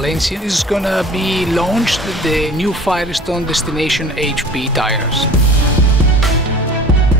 Valencia is to be launched the new Firestone Destination HP tires.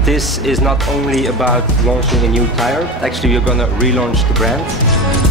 This is not only about launching a new tire, actually we're gonna relaunch the brand.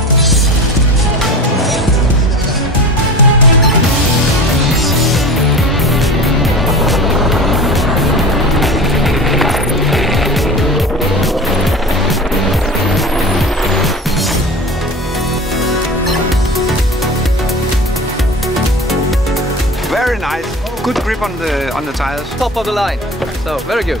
very nice. Good grip on the on the tires. Top of the line. So very good.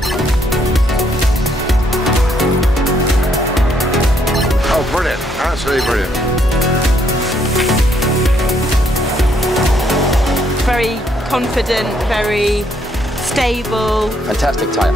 Oh, brilliant! Absolutely brilliant. Very confident. Very stable. Fantastic tire.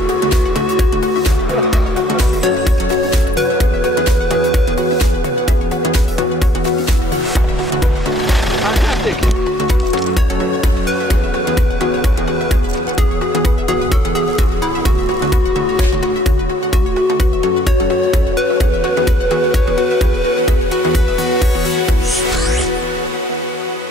Fantastic.